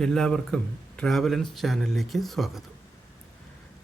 എല്ലാവർക്കും ട്രാവലൻസ് ചാനലിലേക്ക് സ്വാഗതം.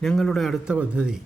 ഞങ്ങളുടെ അടുത്ത പദ്ധതി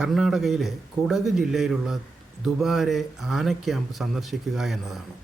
കർണാടകയിലെ കുടക് ജില്ലയിലുള്ള ദുബാരെ ആന ക്യാമ്പ് സന്ദർശിക്കുക എന്നതാണ്.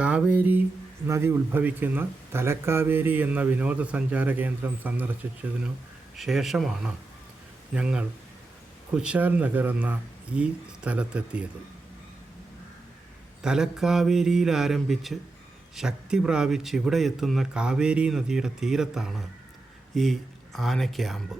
കാവേരി നദി ഉത്ഭവിക്കുന്ന തലക്കാവേരി എന്ന വിനോദസഞ്ചാര കേന്ദ്രം സന്ദർശിച്ചതിനു ശേഷമാണ് ഞങ്ങൾ കുശാൽ നഗർ എന്ന ഈ സ്ഥലത്തെത്തിയത്. തലക്കാവേരിയിൽ ആരംഭിച്ച് ശക്തി പ്രാപിച്ച് ഇവിടെ എത്തുന്ന കാവേരി നദിയുടെ തീരത്താണ് ഈ ആന ക്യാമ്പ്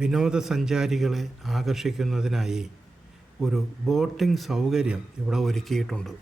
വിനോദസഞ്ചാരികളെ ആകർഷിക്കുന്നതിനായി ഒരു ബോട്ടിംഗ് സൗകര്യം ഇവിടെ ഒരുക്കിയിട്ടുണ്ട്.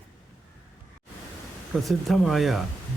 പ്രസിദ്ധമായ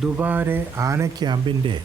ദുബാരെ ആന ക്യാമ്പിന്റെ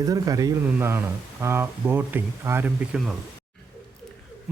എതിർകരയിൽ നിന്നാണ് ആ ബോട്ടിംഗ് ആരംഭിക്കുന്നത്.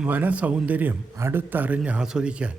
വനസൗന്ദര്യം അടുത്തറിഞ്ഞ് ആസ്വദിക്കാൻ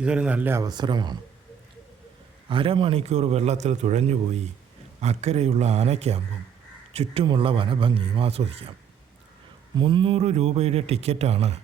ഇതൊരു നല്ല അവസരമാണ്. അരമണിക്കൂർ വെള്ളത്തിൽ തുഴഞ്ഞുപോയി അക്കരെയുള്ള ആനക്യാമ്പും ചുറ്റുമുള്ള വനഭംഗിയും ആസ്വദിക്കാം. മുന്നൂറ് രൂപയുടെ ടിക്കറ്റാണ്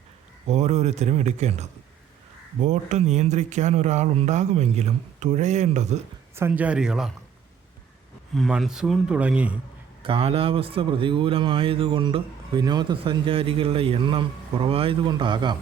ഓരോരുത്തരും എടുക്കേണ്ടത്. ബോട്ട് നിയന്ത്രിക്കാൻ ഒരാളുണ്ടാകുമെങ്കിലും തുഴയേണ്ടത് സഞ്ചാരികളാണ്. മൺസൂൺ തുടങ്ങി കാലാവസ്ഥ പ്രതികൂലമായതുകൊണ്ട് വിനോദസഞ്ചാരികളുടെ എണ്ണം കുറവായതുകൊണ്ടാകാം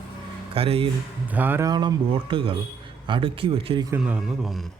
കരയിൽ ധാരാളം ബോട്ടുകൾ അടുക്കി വച്ചിരിക്കുന്നതെന്ന് തോന്നുന്നു.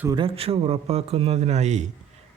സുരക്ഷ ഉറപ്പാക്കുന്നതിനായി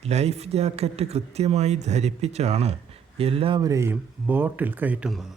ലൈഫ് ജാക്കറ്റ് കൃത്യമായി ധരിപ്പിച്ചാണ് എല്ലാവരെയും ബോട്ടിൽ കയറ്റുന്നത്.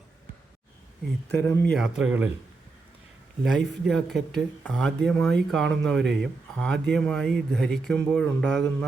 ഇത്തരം യാത്രകളിൽ ലൈഫ് ജാക്കറ്റ് ആദ്യമായി കാണുന്നവരെയും ആദ്യമായി ധരിക്കുമ്പോഴുണ്ടാകുന്ന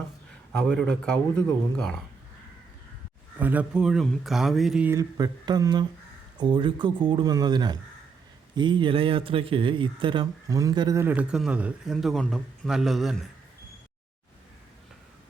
അവരുടെ കൗതുകവും കാണാം. പലപ്പോഴും കാവേരിയിൽ പെട്ടെന്ന് ഒഴുക്ക് കൂടുമെന്നതിനാൽ ഈ ജലയാത്രയ്ക്ക് ഇത്തരം മുൻകരുതലെടുക്കുന്നത് എന്തുകൊണ്ടും നല്ലത് തന്നെ.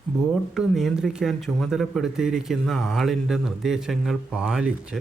ബോട്ട് നിയന്ത്രിക്കാൻ ചുമതലപ്പെടുത്തിയിരിക്കുന്ന ആളിന്റെ നിർദ്ദേശങ്ങൾ പാലിച്ച്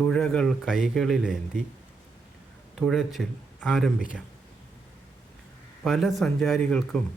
തുഴകൾ കൈകളിലേന്തി തുഴച്ചിൽ ആരംഭിക്കാം. പല സഞ്ചാരികൾക്കും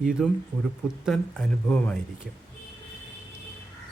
ഇതും ഒരു പുത്തൻ അനുഭവമായിരിക്കും.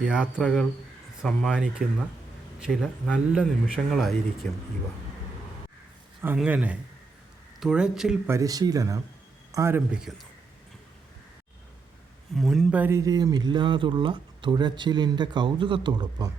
യാത്രകൾ സമ്മാനിക്കുന്ന ചില നല്ല നിമിഷങ്ങളായിരിക്കും ഇവ. അങ്ങനെ തുഴച്ചിൽ പരിശീലനം ആരംഭിക്കുന്നു. മുൻപരിചയമില്ലാതുള്ള തുഴച്ചിലിന്റെ കൗതുകത്തോടൊപ്പം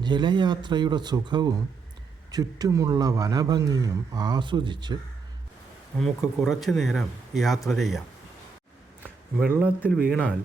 ജലയാത്രയുടെ സുഖവും ചുറ്റുമുള്ള വനഭംഗിയും ആസ്വദിച്ച് നമുക്ക് കുറച്ചു നേരം യാത്ര ചെയ്യാം. വെള്ളത്തിൽ വീണാൽ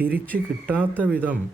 തിരിച്ച് കിട്ടാത്ത വിധം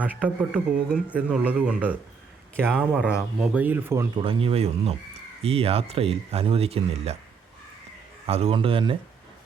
നഷ്ടപ്പെട്ടു പോകും എന്നുള്ളതുകൊണ്ട് ക്യാമറ മൊബൈൽ ഫോൺ തുടങ്ങിയവയൊന്നും ഈ യാത്രയിൽ അനുവദിക്കുന്നില്ല. അതുകൊണ്ട് തന്നെ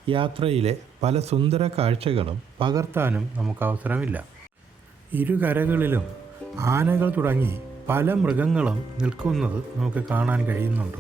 യാത്രയിലെ പല സുന്ദര കാഴ്ചകളും പകർത്താനും നമുക്ക് അവസരമില്ല. ഇരുകരകളിലും ആനകൾ തുടങ്ങി പല മൃഗങ്ങളും നിൽക്കുന്നത് നമുക്ക് കാണാൻ കഴിയുന്നുണ്ട്.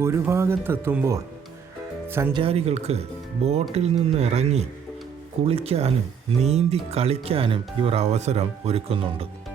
ഒരു ഭാഗത്തെത്തുമ്പോൾ സഞ്ചാരികൾക്ക് ബോട്ടിൽ നിന്ന് ഇറങ്ങി കുളിക്കാനും നീന്തി കളിക്കാനും ഇവർ അവസരം ഒരുക്കുന്നുണ്ട്.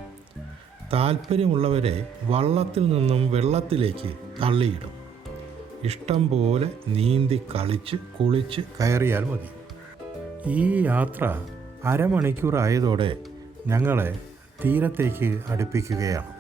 താല്പര്യമുള്ളവരെ വള്ളത്തിൽ നിന്നും വെള്ളത്തിലേക്ക് തള്ളിയിടും. ഇഷ്ടം പോലെ നീന്തി കളിച്ച് കുളിച്ച് കയറിയാൽ മതി. ഈ യാത്ര അരമണിക്കൂറായതോടെ ഞങ്ങളെ തീരത്തേക്ക് അടുപ്പിക്കുകയാണ്.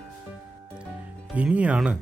ഇനിയാണ്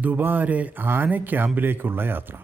ദുബാരെ ആന ക്യാമ്പിലേക്കുള്ള യാത്ര.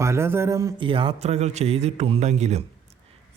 പലതരം യാത്രകൾ ചെയ്തിട്ടുണ്ടെങ്കിലും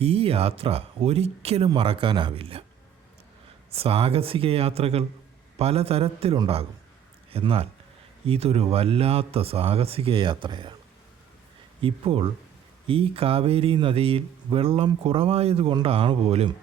ഈ യാത്ര ഒരിക്കലും മറക്കാനാവില്ല. സാഹസിക യാത്രകൾ പലതരത്തിലുണ്ടാകും. എന്നാൽ ഇതൊരു വല്ലാത്ത സാഹസിക യാത്രയാണ് ഇപ്പോൾ ഈ കാവേരി നദിയിൽ വെള്ളം കുറവായതുകൊണ്ടാണ് പോലും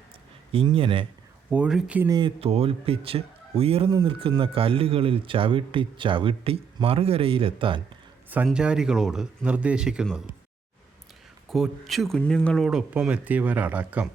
ഇങ്ങനെ ഒഴുക്കിനെ തോൽപ്പിച്ച് ഉയർന്നു നിൽക്കുന്ന കല്ലുകളിൽ ചവിട്ടി ചവിട്ടി മറുകരയിലെത്താൻ സഞ്ചാരികളോട് നിർദ്ദേശിക്കുന്നത്. കൊച്ചു കുഞ്ഞുങ്ങളോടൊപ്പം എത്തിയവരടക്കം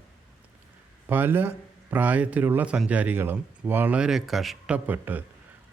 പല പ്രായത്തിലുള്ള സഞ്ചാരികളും വളരെ കഷ്ടപ്പെട്ട്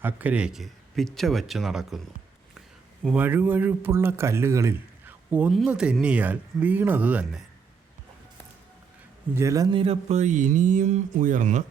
അക്കരയ്ക്ക് പിച്ച വച്ച് നടക്കുന്നു. വഴുവഴുപ്പുള്ള കല്ലുകളിൽ ഒന്ന് തെന്നിയാൽ വീണത് തന്നെ. ജലനിരപ്പ് ഇനിയും ഉയർന്ന്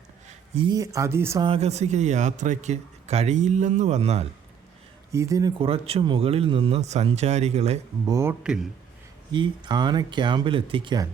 ഈ അതിസാഹസിക യാത്രയ്ക്ക് കഴിയില്ലെന്ന് വന്നാൽ ഇതിന് കുറച്ചു മുകളിൽ നിന്ന് സഞ്ചാരികളെ ബോട്ടിൽ ഈ ആന ക്യാമ്പിലെത്തിക്കാൻ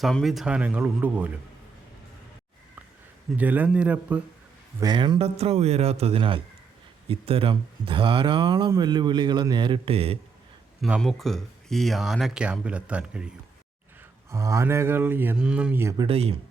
സംവിധാനങ്ങൾ പോലും ജലനിരപ്പ് വേണ്ടത്ര ഉയരാത്തതിനാൽ ഇത്തരം ധാരാളം വെല്ലുവിളികളെ നേരിട്ടേ നമുക്ക് ഈ ആന ക്യാമ്പിലെത്താൻ കഴിയൂ. ആനകൾ എന്നും എവിടെയും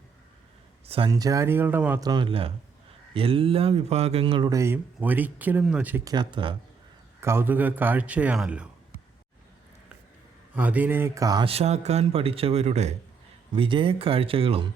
സഞ്ചാരികളുടെ മാത്രമല്ല എല്ലാ വിഭാഗങ്ങളുടെയും ഒരിക്കലും നശിക്കാത്ത കൗതുക കാഴ്ചയാണല്ലോ. അതിനെ കാശാക്കാൻ പഠിച്ചവരുടെ വിജയക്കാഴ്ചകളും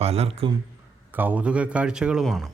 പലർക്കും കൗതുക കാഴ്ചകളുമാണ്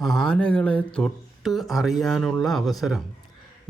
ആനകളെ തൊട്ട് അറിയാനുള്ള അവസരം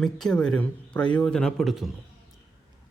മിക്കവരും പ്രയോജനപ്പെടുത്തുന്നു.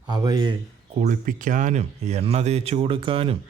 അവയെ കുളിപ്പിക്കാനും എണ്ണ തേച്ചു കൊടുക്കാനും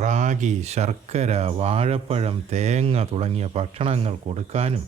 റാഗി ശർക്കര വാഴപ്പഴം തേങ്ങ തുടങ്ങിയ ഭക്ഷണങ്ങൾ കൊടുക്കാനും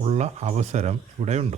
ഉള്ള അവസരം ഇവിടെയുണ്ട്.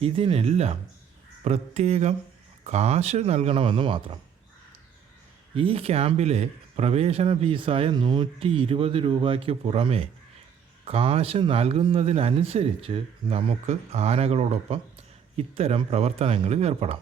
ഇതിനെല്ലാം പ്രത്യേകം കാശ് നൽകണമെന്ന് മാത്രം. ഈ ക്യാമ്പിലെ പ്രവേശന ഫീസായ നൂറ്റി ഇരുപത് രൂപയ്ക്ക് പുറമേ കാശ് നൽകുന്നതിനനുസരിച്ച് നമുക്ക് ആനകളോടൊപ്പം ഇത്തരം പ്രവർത്തനങ്ങളിൽ ഏർപ്പെടാം.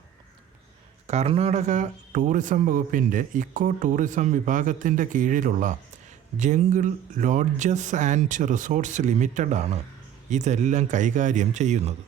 കർണാടക ടൂറിസം വകുപ്പിന്റെ ഇക്കോ ടൂറിസം വിഭാഗത്തിന്റെ കീഴിലുള്ള ജംഗിൾ ലോഡ്ജസ് ആൻഡ് റിസോർട്ട്സ് ലിമിറ്റഡാണ് ഇതെല്ലാം കൈകാര്യം ചെയ്യുന്നത്.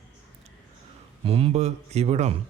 മുമ്പ് ഇവിടം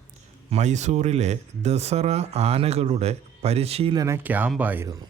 മൈസൂറിലെ ദസറ ആനകളുടെ പരിശീലന ക്യാമ്പായിരുന്നു.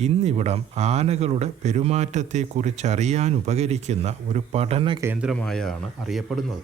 ഇന്നിവിടം ആനകളുടെ പെരുമാറ്റത്തെക്കുറിച്ച് അറിയാൻ ഉപകരിക്കുന്ന ഒരു പഠന കേന്ദ്രമായാണ് അറിയപ്പെടുന്നത്.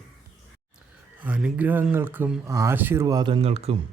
അനുഗ്രഹങ്ങൾക്കും ആശീർവാദങ്ങൾക്കും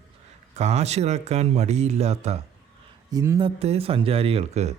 കാശിറക്കാൻ മടിയില്ലാത്ത ഇന്നത്തെ സഞ്ചാരികൾക്ക്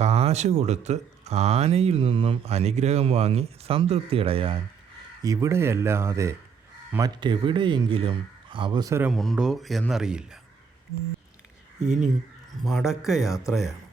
കാശ് കൊടുത്ത് ആനയിൽ നിന്നും അനുഗ്രഹം വാങ്ങി സംതൃപ്തിയടയാൻ ഇവിടെയല്ലാതെ മറ്റെവിടെയെങ്കിലും അവസരമുണ്ടോ എന്നറിയില്ല. ഇനി മടക്കയാത്രയാണ്.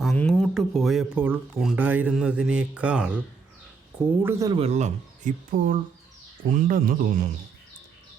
അങ്ങോട്ട് പോയപ്പോൾ ഉണ്ടായിരുന്നതിനേക്കാൾ കൂടുതൽ വെള്ളം ഇപ്പോൾ ഉണ്ടെന്ന് തോന്നുന്നു.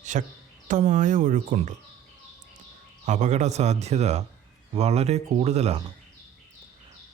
ശക്തമായ ഒഴുക്കുണ്ട്. അപകട സാധ്യത വളരെ കൂടുതലാണ്.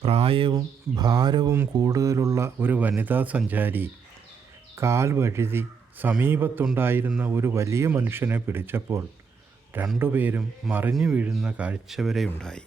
പ്രായവും ഭാരവും കൂടുതലുള്ള ഒരു വനിതാ സഞ്ചാരി കാൽ വഴുതി സമീപത്തുണ്ടായിരുന്ന ഒരു വലിയ മനുഷ്യനെ പിടിച്ചപ്പോൾ രണ്ടുപേരും മറിഞ്ഞു വീഴുന്ന കാഴ്ച വരെ ഉണ്ടായി.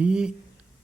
ഈ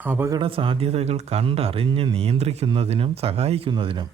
അപകട സാധ്യതകൾ കണ്ടറിഞ്ഞ് നിയന്ത്രിക്കുന്നതിനും സഹായിക്കുന്നതിനും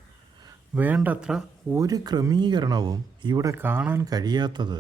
വേണ്ടത്ര ഒരു ക്രമീകരണവും ഇവിടെ കാണാൻ കഴിയാത്തത്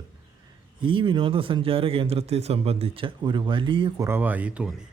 ഈ വിനോദസഞ്ചാര കേന്ദ്രത്തെ സംബന്ധിച്ച ഒരു വലിയ കുറവായി തോന്നി.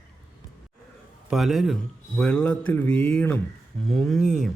പലരും വെള്ളത്തിൽ വീണും മുങ്ങിയും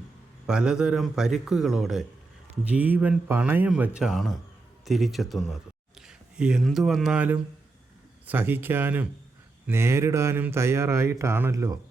പലതരം പരിക്കുകളോടെ ജീവൻ പണയം വെച്ചാണ് തിരിച്ചെത്തുന്നത്. എന്തു വന്നാലും സഹിക്കാനും നേരിടാനും തയ്യാറായിട്ടാണല്ലോ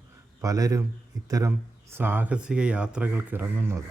പലരും ഇത്തരം സാഹസിക യാത്രകൾക്ക് ഇറങ്ങുന്നത്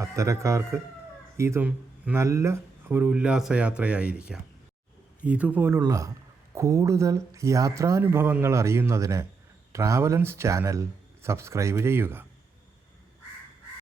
അത്തരക്കാർക്ക് ഇതും നല്ല ഒരു ഉല്ലാസയാത്രയായിരിക്കാം. ഇതുപോലുള്ള കൂടുതൽ യാത്രാനുഭവങ്ങൾ അറിയുന്നതിന് ട്രാവലൻസ് ചാനൽ സബ്സ്ക്രൈബ് ചെയ്യുക.